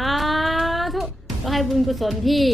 าธุก็ให้บุญกุศลที่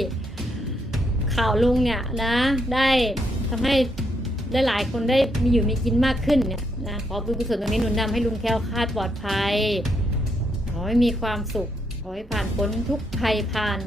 ข่าวลุงเนี่ยนะ ได้ทำให้ได้หลายคนได้มีอยู่มีกินมากขึ้นเนี่ยนะขอบุญกุศลตรงนี้หนุนนำให้ลุงแค้วคาดปลอดภัยขอให้มีความสุข ขอให้ผ่านพ้นทุกภัยผ่าน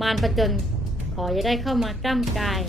มารประจน ขออย่าได้เข้ามากล้ำกาย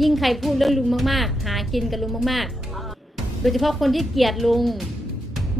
ยิ่งใครพูดเรื่องลุงมากๆ หากินกับลุงมากๆ โดยเฉพาะคนที่เกลียดลุง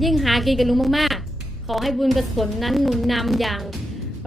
ยิ่งหากินกับลุงมากๆ ขอให้บุญกุศลนั้นหนุนนำอย่าง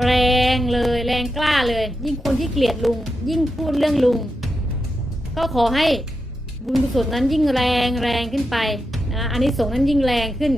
แรงเลย แรงกล้าเลย ยิ่งคนที่เกลียดลุง ยิ่งพูดเรื่องลุง ก็ขอให้บุญกุศลนั้นยิ่งแรงแรงขึ้นไปนะอันนี้สงส์นั้นยิ่งแรงขึ้น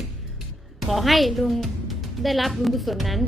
ขอให้ลุงได้รับบุญกุศลนั้น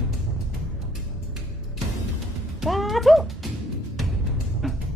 สาธุ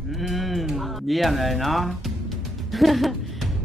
อืมเยี่ยมเลยเนาะ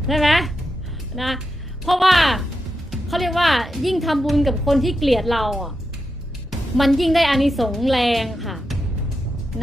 ใช่ไหมนะ เพราะว่าเขาเรียกว่ายิ่งทำบุญกับคนที่เกลียดเราอะ มันยิ่งได้อานิสงส์แรงค่ะ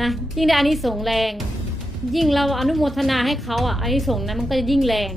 นะยิ่งได้อานิสงส์แรง ยิ่งเราอนุโมทนาให้เขาอะอานิสงส์นั้นมันก็จะยิ่งแรง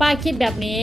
ป้าคิดแบบนี้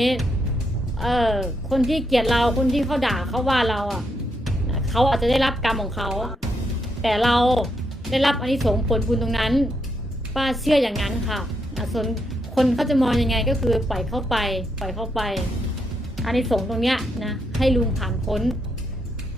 เออคนที่เกลียดเราคนที่เขาด่าเขาว่าเราอะนะเขาอาจจะได้รับกรรมของเขา แต่เราได้รับอานิสงส์ผลบุญตรงนั้น ป้าเชื่ออย่างนั้นค่ะนะส่วนคนเขาจะมองยังไงก็คือปล่อยเข้าไป ปล่อยเข้าไปอานิสงส์ตรงเนี้ยนะให้ลุงผ่านพ้น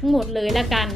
ทั้งหมดเลยแล้วกัน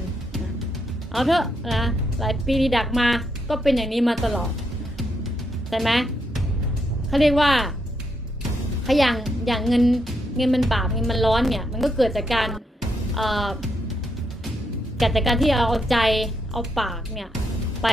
เอาเถอะนะหลายปีที่ดักมาก็เป็นอย่างนี้มาตลอดใช่ไหมเขาเรียกว่าขย่างอย่างเงินเงินมันบาปเงินมันร้อนเนี่ย มันก็เกิดจากการเอ่อเกิดจากการที่เอาใจเอาปากเนี่ยไป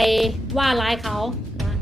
ว่าร้ายเขานะ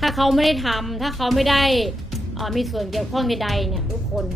ถ้าเขาไม่ได้ทำถ้าเขาไม่ได้มีส่วนเกี่ยวข้องใดๆเนี่ยทุกคน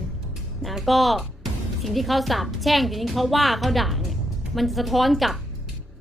นะก็สิ่งที่เขาสาบแช่งสิ่งที่เขาว่าเขาด่า มันจะสะท้อนกลับ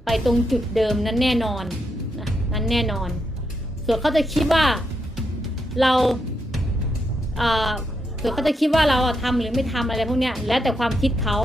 ไปตรงจุดเดิมนั้นแน่นอนนะนั้นแน่นอน ส่วนเขาจะคิดว่าเราส่วนเขาจะคิดว่าเราอะทำหรือไม่ทำอะไรพวกเนี้ยแล้วแต่ความคิดเขา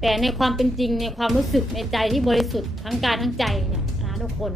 แต่ในความเป็นจริงในความรู้สึกในใจที่บริสุทธิ์ทั้งกายทั้งใจเนี่ยนะทุกคน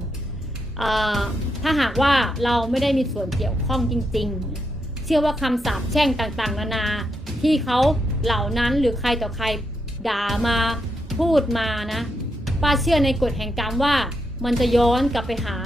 ถ้าหากว่าเราไม่ได้มีส่วนเกี่ยวข้องจริง ๆ เชื่อว่าคำสาปแช่งต่างๆ นานาที่เขาเหล่านั้นหรือใครต่อใครด่ามา พูดมานะ ป้าเชื่อในกฎแห่งกรรมว่ามันจะย้อนกลับไปหา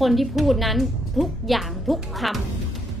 คนที่พูดนั้นทุกอย่างทุกค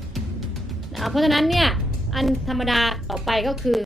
ำนะเพราะฉะนั้นเนี่ยอันธรรมดาต่อไปก็คือ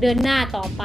เดินหน้าต่อไป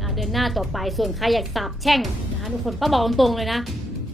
นะเดินหน้าต่อไปส่วนใครอยากสาบแช่งนะคะทุกคนป้าบอกตรงๆเลยนะ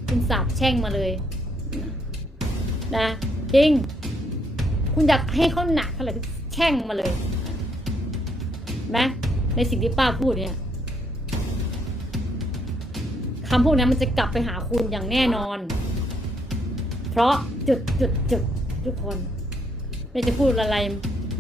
คุณสาบแช่งมาเลยนะจริง คุณอยากให้เขาหนักเท่าไหร่แช่งมาเลยไหมในสิ่งที่ป้าพูดเนี่ย คำพูดนั้นมันจะกลับไปหาคุณอย่างแน่นอน เพราะจุดจุดจุดทุกคน ไม่จะพูดอะไร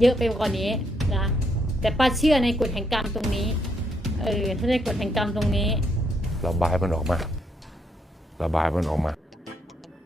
เยอะไปกว่านี้นะแต่ป้าเชื่อในกฎแห่งกรรมตรงนี้เออถ้าในกฎแห่งกรรมตรงนี้ระบายมันออกมา ระบายมันออกมา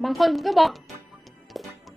บางคนก็บอก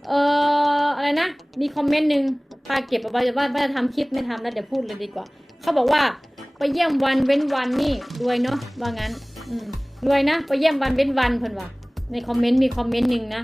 เอ่ออะไรนะ มีคอมเมนต์หนึ่งป้าเก็บเอาไว้ว่าป้าจะทำคลิปไม่ทำแล้วเดี๋ยวพูดเลยดีกว่า เขาบอกว่า ไปเยี่ยมวันเว้นวันนี่รวยเนาะว่างั้น อืมรวยนะไปเยี่ยมวันเว้นวันเพิ่นว่าในคอมเมนต์มีคอมเมนต์หนึ่งนะ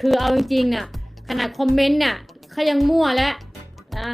คือเอาจริงๆน่ะขนาดคอมเมนต์น่ะเขายังมั่วแล้วนะ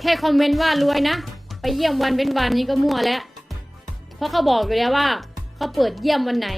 แค่คอมเมนต์ว่ารวยนะไปเยี่ยมวันเว้นวันนี้ก็มั่วแล้ว เพราะเขาบอกอยู่แล้วว่าเขาเปิดเยี่ยมวันไหน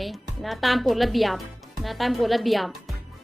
นะตามกฎระเบียบนะตามกฎระเบียบ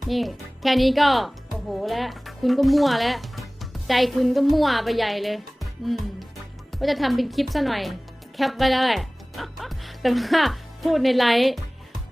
นี่แค่นี้ก็โอ้โหแล้วคุณก็มั่วแล้ว ใจคุณก็มั่วไปใหญ่เลย อืมก็จะทำเป็นคลิปซะหน่อย แคปไว้แล้วแหละแต่ว่า พูดในไลฟ์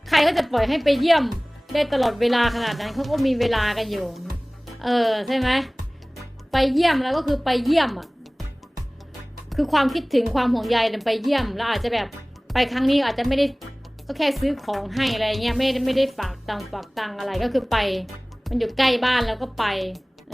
ใครก็จะปล่อยให้ไปเยี่ยมได้ตลอดเวลาขนาดนั้นเขาก็มีเวลากันอยู่ เออใช่ไหมไปเยี่ยมแล้วก็คือไปเยี่ยมอะคือความคิดถึงความห่วงใยเนี่ยไปเยี่ยมแล้วอาจจะแบบไปครั้งนี้อาจจะไม่ได้ก็แค่ซื้อของให้อะไรเงี้ยไม่ได้ไม่ได้ฝากตังฝากตังอะไรก็คือไป มันอยู่ใกล้บ้านแล้วก็ไป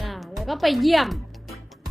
อ่าแล้วก็ไปเยี่ยม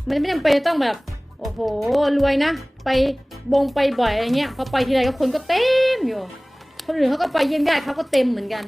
มันไม่จำเป็นต้องแบบ โอ้โหรวยนะ ไปบงไปบ่อยอะไรเงี้ยพอไปทีไรก็คนก็เต็มอยู่คนอื่นเขาก็ไปเยี่ยมญาติเขาก็เต็มเหมือนกัน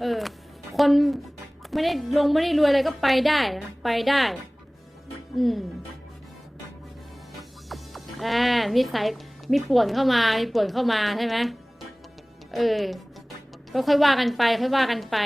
เออ คนไม่ได้ลงไม่ได้รวยอะไรก็ไปได้นะไปได้ อืมอ่ามีสายมีป่วนเข้ามา มีป่วนเข้ามาใช่ไหมเออ ก็ค่อยว่ากันไป ค่อยว่ากันไป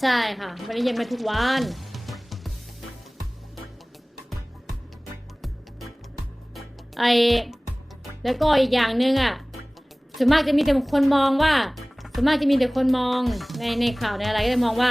ใช่ค่ะไม่ได้เย็นมาทุกวัน ไอแล้วก็อีกอย่างหนึ่งอะส่วนมากจะมีแต่คนมองว่าส่วนมากจะมีแต่คนมองในในข่าวในอะไรก็จะมองว่า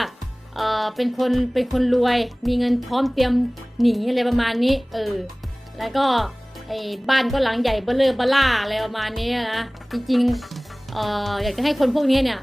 เออเป็นคนเป็นคนรวย มีเงินพร้อมเตรียมหนีอะไรประมาณนี้เออแล้วก็ไอ้บ้านก็หลังใหญ่เบลเลอร์บล่าอะไรประมาณนี้นะจริงๆเอออยากจะให้คนพวกนี้เนี่ย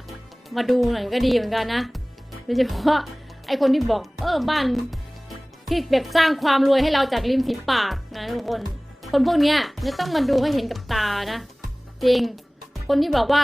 มาดูหน่อยก็ดีเหมือนกันนะโดยเฉพาะไอ้คนที่บอกเออบ้านที่แบบสร้างความรวยให้เราจากริมฝีปากนะทุกคน คนพวกเนี้ยจะต้องมาดูให้เห็นกับตานะ จริง คนที่บอกว่า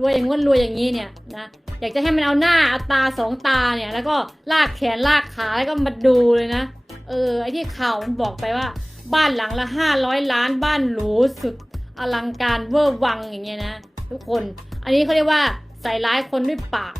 รวยอย่างง้นรวยอย่างนี้เนี่ยนะอยากจะให้มันเอาหน้าเอาตาสองตาเนี่ย แล้วก็ลากแขนลากขาแล้วก็มาดูเลยนะ เออไอที่ข่าวมันบอกไปว่า บ้านหลังละห้าร้อยล้านบ้านหรูสุดอลังการเวอร์วังอย่างเงี้ยนะทุกคน อันนี้เขาเรียกว่าใส่ร้ายคนด้วยปาก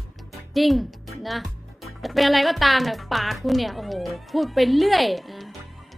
จริงนะแต่เป็นอะไรก็ตามนะปากคุณเนี่ยโอ้โหพูดไปเรื่อยนะ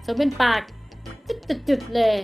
สมเป็นปาก จุดๆเลย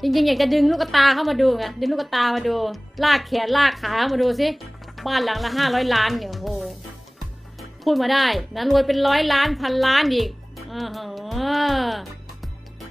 จริงๆ อยากจะดึงลูกตาเข้ามาดูไงดึงลูกตามาดู ลากแขนลากขาเข้ามาดูสิบ้านหลังละห้าร้อยล้านเนี่ยโอ้โหพูดมาได้นะรวยเป็นร้อยล้านพันล้านอีกอ่าฮะ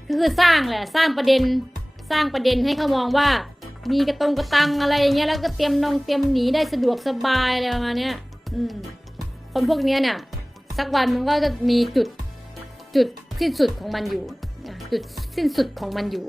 ก็คือสร้างแหละสร้างประเด็นสร้างประเด็นให้เขามองว่า มีกระตรงกระตังอะไรอย่างเงี้ยแล้วก็เตรียมนองเตรียมหนีได้สะดวกสบายอะไรประมาณเนี้ยอืมคนพวกเนี้ยเนี่ยสักวันมันก็จะมีจุดจุดสิ้นสุดของมันอยู่ จุดสิ้นสุดของมันอยู่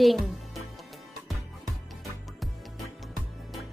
จริง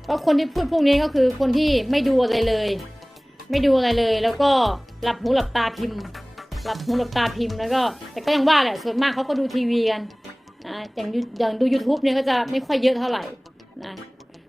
ก็คนที่พูดพวกนี้ก็คือคนที่ไม่ดูอะไรเลย ไม่ดูอะไรเลย แล้วก็หลับหูหลับตาพิมพ์ หลับหูหลับตาพิมพ์แล้วก็ แต่ก็ยังว่าแหละส่วนมากเขาก็ดูทีวีกันนะอย่างอย่างดู YouTube เนี่ยก็จะไม่ค่อยเยอะเท่าไหร่นะ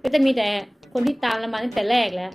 ก็จะมีแต่คนที่ตามเรามาตั้งแต่แรกแล้ว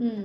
อืม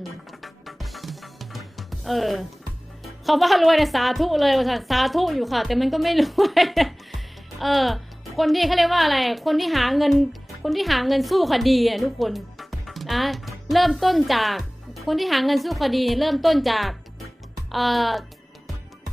เออ คำว่ารวยเนี่ยสาธุเลยสาธุอยู่ค่ะ แต่มันก็ไม่รวยเออคนที่เขาเรียกว่าอะไร คนที่หาเงิน คนที่หาเงินสู้คดีเนี่ยทุกคนนะเริ่มต้นจากคนที่หาเงินสู้คดีเนี่ยเริ่มต้นจากเอ่อ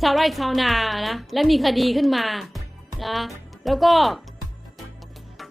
ชาวไร่ชาวนานะแล้วมีคดีขึ้นมานะแล้วก็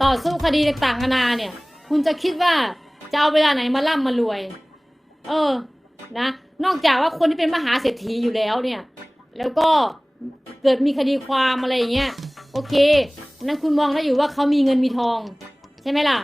ต่อสู้คดีต่างๆนานาเนี่ย คุณจะคิดว่าจะเอาเวลาไหนมาล่ำมารวย เออนะ นอกจากว่าคนที่เป็นมหาเศรษฐีอยู่แล้วเนี่ย แล้วก็เกิดมีคดีความอะไรอย่างเงี้ย โอเค นั่นคุณมองได้อยู่ว่าเขามีเงินมีทอง ใช่ไหมล่ะ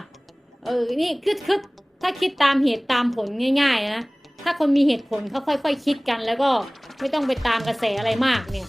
เออ นี่คือคือถ้าคิดตามเหตุตามผลง่าย ๆ นะ ถ้าคนมีเหตุผลเขาค่อยๆคคิดกัน แล้วก็ไม่ต้องไปตามกระแสอะไรมากเนี่ย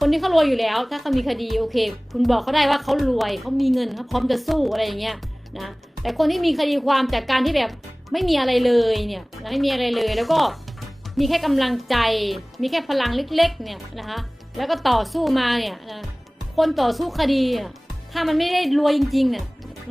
คนที่เขารวยอยู่แล้ว ถ้าเขามีคดีโอเค คุณบอกเขาได้ว่าเขารวยเขามีเงินเขาพร้อมจะสู้อะไรอย่างเงี้ยนะ แต่คนที่มีคดีความจากการที่แบบไม่มีอะไรเลยเนี่ย ไม่มีอะไรเลยแล้วก็ มีแค่กำลังใจ มีแค่พลังเล็กๆเนี่ยนะคะแล้วก็ต่อสู้มาเนี่ยนะคนต่อสู้คดีเนี่ยถ้ามันไม่ได้รวยจริงๆเนี่ย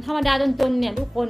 ธรรมดาจนๆเนี่ยทุกคน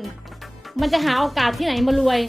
มันจะหาโอกาสที่ไหนมารวย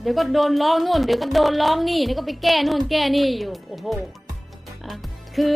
เดี๋ยวก็โดนร้องนู่นเดี๋ยวก็โดนร้องนี่เดี๋ยวก็ไปแก้นู่นแก้นี่อยู่โอ้โหอะคือ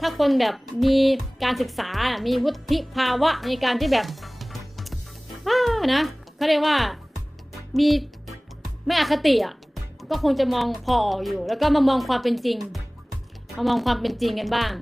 ถ้าคนแบบมีการศึกษา มีวุฒิภาวะในการที่แบบอ่านะเขาเรียกว่ามีไม่อคติอะ ก็คงจะมองพอออกอยู่ แล้วก็มามองความเป็นจริง มามองความเป็นจริงกันบ้าง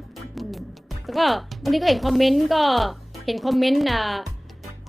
แล้วก็วันนี้ก็เห็นคอมเมนต์ก็เห็นคอมเมนต์อ่า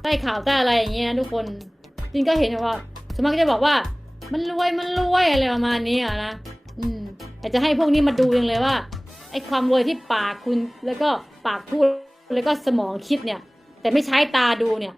ใต้ข่าวใต้อะไรอย่างเงี้ยนะทุกคนจริงก็เห็นว่าสวนมากก็จะบอกว่า มันรวยมันรวยอะไรประมาณนี้อะนะอืมแต่จะให้พวกนี้มาดูยังเลยว่าไอ้ความรวยที่ปากคุณแล้วก็ปากพูดแล้วก็สมองคิดเนี่ย แต่ไม่ใช้ตาดูเนี่ย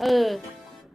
เออ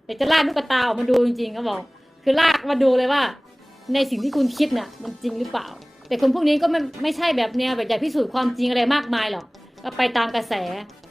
แต่จะลากลูกตาออกมาดูจริงๆก็บอก คือลากมาดูเลยว่า ในสิ่งที่คุณคิดเนี่ยมันจริงหรือเปล่า แต่คนพวกนี้ก็ไม่ไม่ใช่แบบแนวแบบอยากพิสูจน์ความจริงอะไรมากมายหรอกก็ไปตามกระแส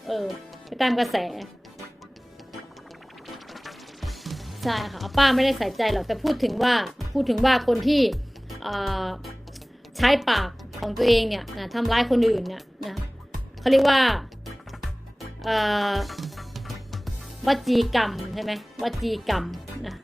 เออ ไปตามกระแสใช่ค่ะป้าไม่ได้ใส่ใจหรอกแต่พูดถึงว่าพูดถึงว่าคนที่ใช้ปากของตัวเองเนี่ยนะทำร้ายคนอื่นเนี่ยนะเขาเรียกว่าเอ่อวจีกรรมใช่ไหมวจีกรรมนะ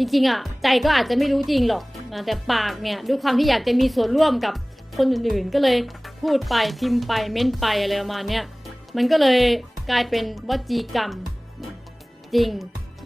จริงๆอะใจก็อาจจะไม่รู้จริงหรอกนะแต่ปากเนี่ยด้วยความที่อยากจะมีส่วนร่วมกับคนอื่นๆ ก็เลยพูดไปพิมพ์ไปเม้นไปอะไรประมาณเนี้ยมันก็เลยกลายเป็นวจีกรรมจริง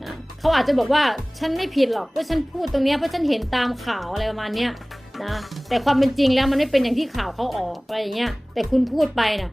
นะเขาอาจจะบอกว่าฉันไม่ผิดหรอกว่าฉันพูดตรงเนี้ยเพราะฉันเห็นตามข่าวอะไรประมาณเนี้ยนะแต่ความเป็นจริงแล้วมันไม่เป็นอย่างที่ข่าวเขาออกอะไรอย่างเงี้ยแต่คุณพูดไปนะ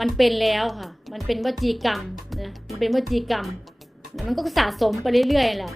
มันเป็นแล้วค่ะ มันเป็นวจีกรรมนะมันเป็นวจีกรรม มันก็สะสมไปเรื่อยๆแหละ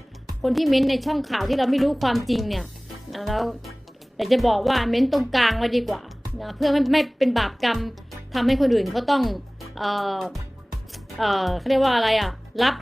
คนที่เม้นในช่องข่าวที่เราไม่รู้ความจริงเนี่ยนะแล้วแต่จะบอกว่าเม้นตรงกลางไว้ดีกว่านะเพื่อไม่ไม่เป็นบาปกรรมทำให้คนอื่นเขาต้องเอ่อเอ่อเขาเรียกว่าอะไรอะรับ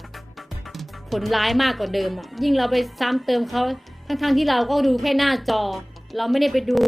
ผลร้ายมากกว่าเดิมอะยิ่งเราไปซ้ำเติมเขาทั้งๆที่เราก็ดูแค่หน้าจอ เราไม่ได้ไปดู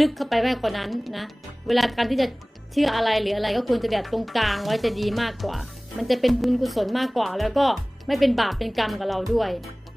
ลึกๆเข้าไปมากกว่านั้นนะเวลาการที่จะเชื่ออะไรหรืออะไรก็ควรจะแบบตรงกลางไว้จะดีมากกว่า มันจะเป็นบุญกุศลมากกว่า แล้วก็ ไม่เป็นบาปเป็นกรรมกับเราด้วย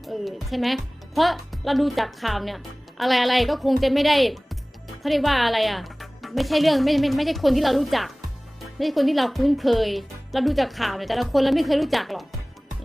เออใช่ไหมเพราะเราดูจากข่าวเนี่ย อะไรอะไรก็คงจะไม่ได้เขาเรียกว่าอะไรอะ ไม่ใช่เรื่องไม่ไม่ไม่ใช่คนที่เรารู้จัก ไม่ใช่คนที่เราคุ้นเคย เราดูจากข่าวเนี่ยแต่ละคนเราไม่เคยรู้จักหรอก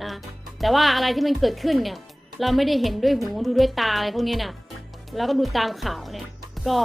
นะแต่ว่าอะไรที่มันเกิดขึ้นเนี่ย เราไม่ได้เห็นด้วยหูดูด้วยตาอะไรพวกนี้ยน่ะเราก็ดูตามข่าวเนี่ย ก็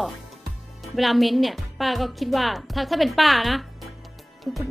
เวลาเม้นเนี่ย ป้าก็คิดว่าถ้าถ้าเป็นป้านะ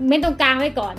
เม้นตรงกลางไว้ก่อน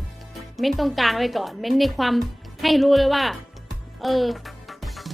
เม้นตรงกลางไว้ก่อน เม้นในความ ให้รู้เลยว่า เออ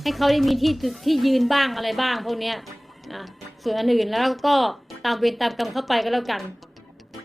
ให้เขาได้มีที่จุดที่ยืนบ้างอะไรบ้างพวกเนี้ยนะส่วนอันอื่นแล้วก็ตามเวรตามกรรมเข้าไปก็แล้วกัน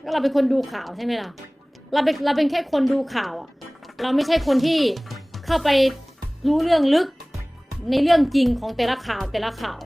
ก็เราเป็นคนดูข่าวใช่ไหมล่ะเราเป็นเราเป็นแค่คนดูข่าวอะเราไม่ใช่คนที่เข้าไปรู้เรื่องลึกในเรื่องจริงของแต่ละข่าวแต่ละข่าว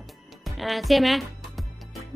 อ่าใช่ไหม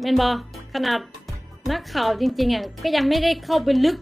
เมนบอขนาดนักข่าวจริงๆอะก็ยังไม่ได้เข้าไปลึก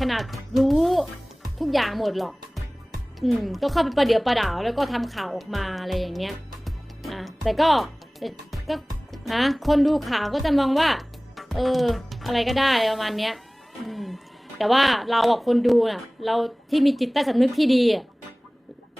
ขนาดรู้ทุกอย่างหมดหรอก อืมก็เข้าไปประเดี๋ยวประดาวแล้วก็ทำข่าวออกมาอะไรอย่างเงี้ยนะแต่ก็ก็นะคนดูข่าวก็จะมองว่า เออ อะไรก็ได้ประมาณเนี้ย อืม แต่ว่าเราอะคนดูน่ะ เราที่มีจิตใต้สำนึกที่ดีอะ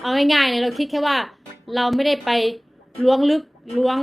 เอาง่ายๆเลยเราคิดแค่ว่า เราไม่ได้ไปล้วงลึกล้วง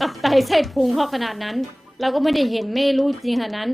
ตับไตไส้พุงเขาขนาดนั้น เราก็ไม่ได้เห็นไม่รู้จริงขนาดนั้น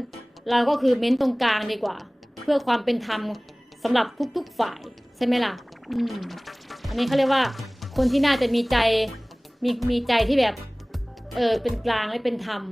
เราก็คือเม้นตรงกลางดีกว่า เพื่อความเป็นธรรมสำหรับทุก ๆฝ่าย ช่ไหมล่ะ อืม อันนี้เขาเรียกว่าคนที่น่าจะมีใจมีมีใจที่แบบ เออเป็นกลางและเป็นธรรม